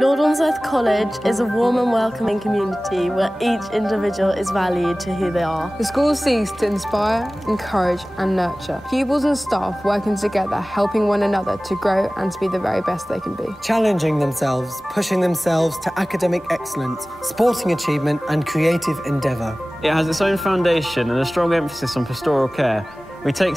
Lord Wandsworth College is a warm and welcoming community where each individual is valued to who they are. The school seeks to inspire, encourage and nurture. Pupils and staff working together, helping one another to grow and to be the very best they can be. Challenging themselves, pushing themselves to academic excellence, sporting achievement and creative endeavour. It has its own foundation and a strong emphasis on pastoral care, we take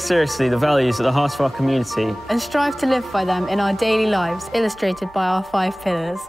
seriously the values at the heart of our community and strive to live by them in our daily lives, illustrated by our five pillars.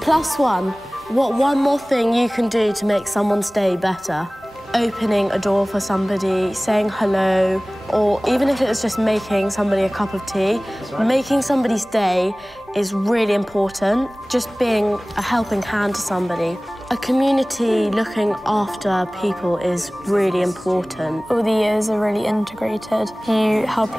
Plus one, what one more thing you can do to make someone's day better? Opening a door for somebody, saying hello, or even if it was just making somebody a cup of tea, making somebody's day is really important. Just being a helping hand to somebody. A community looking after people is really important. All the years are really integrated. You help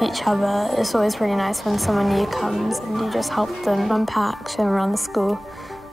each other. It's always really nice when someone new comes and you just help them unpack, show them around the school.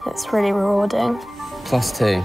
It's really rewarding. Plus two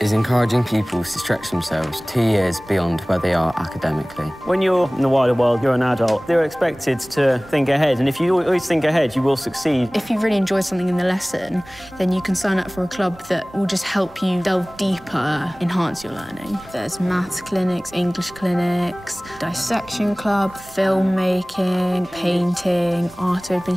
is encouraging people to stretch themselves two years beyond where they are academically. When you're in the wider world, you're an adult, they're expected to think ahead, and if you always think ahead, you will succeed. If you really enjoy something in the lesson, then you can sign up for a club that will just help you delve deeper, enhance your learning. There's maths clinics, English clinics, dissection club, filmmaking, painting, art open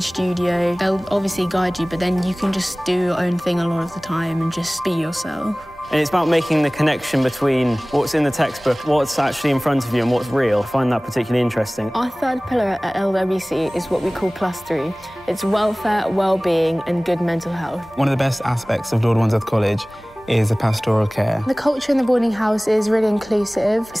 studio. They'll obviously guide you, but then you can just do your own thing a lot of the time and just be yourself. And it's about making the connection between what's in the textbook, what's actually in front of you, and what's real. I find that particularly interesting. Our third pillar at LWC is what we call plus three. It's welfare, well-being, and good mental health. One of the best aspects of Lord Wandsworth College is the pastoral care. The culture in the boarding house is really inclusive. It's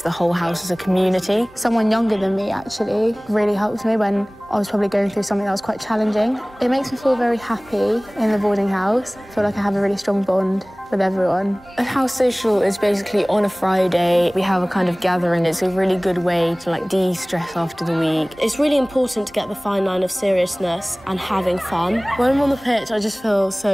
the whole house as a community. Someone younger than me actually really helped me when I was probably going through something that was quite challenging. It makes me feel very happy in the boarding house. I feel like I have a really strong bond with everyone. A house social is basically on a Friday. We have a kind of gathering. It's a really good way to like de-stress after the week. It's really important to get the fine line of seriousness and having fun. When I'm on the pitch, I just feel so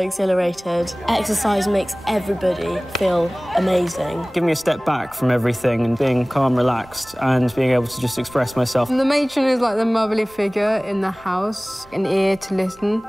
exhilarated. Exercise makes everybody feel amazing. Give me a step back from everything and being calm, relaxed, and being able to just express myself. And the matron is like the motherly figure in the house, an ear to listen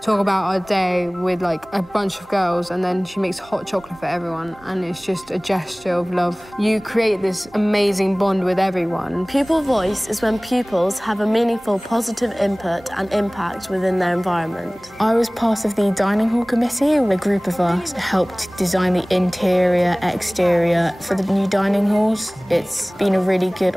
talk about our day with like a bunch of girls and then she makes hot chocolate for everyone and it's just a gesture of love. You create this amazing bond with everyone. Pupil voice is when pupils have a meaningful positive input and impact within their environment. I was part of the dining hall committee. A group of us helped design the interior, exterior for the new dining halls. It's been a really good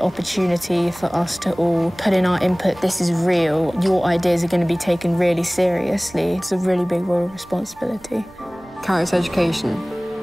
opportunity for us to all put in our input. This is real. Your ideas are going to be taken really seriously obviously it's a really big role of responsibility. Character education,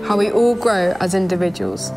how we all grow as individuals.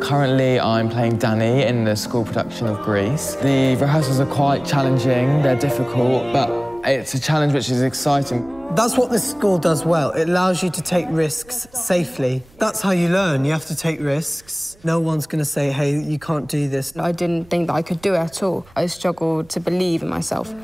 Currently, I'm playing Danny in the school production of Grease. The rehearsals are quite challenging, they're difficult, but it's a challenge which is exciting. That's what this school does well. It allows you to take risks safely. That's how you learn. You have to take risks. No one's going to say, hey, you can't do this. I didn't think that I could do it at all. I struggled to believe in myself.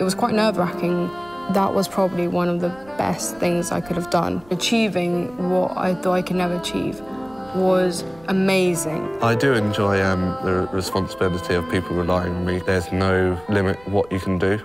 It was quite nerve-wracking that was probably one of the best things I could have done. Achieving what I thought I could never achieve was amazing. I do enjoy um, the responsibility of people relying on me. There's no limit what you can do.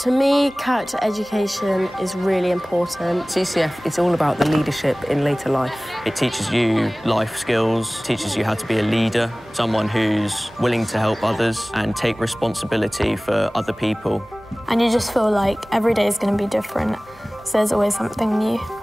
To me, character education is really important. CCF is all about the leadership in later life. It teaches you life skills, teaches you how to be a leader, someone who's willing to help others and take responsibility for other people. And you just feel like every day is going to be different, so there's always something new.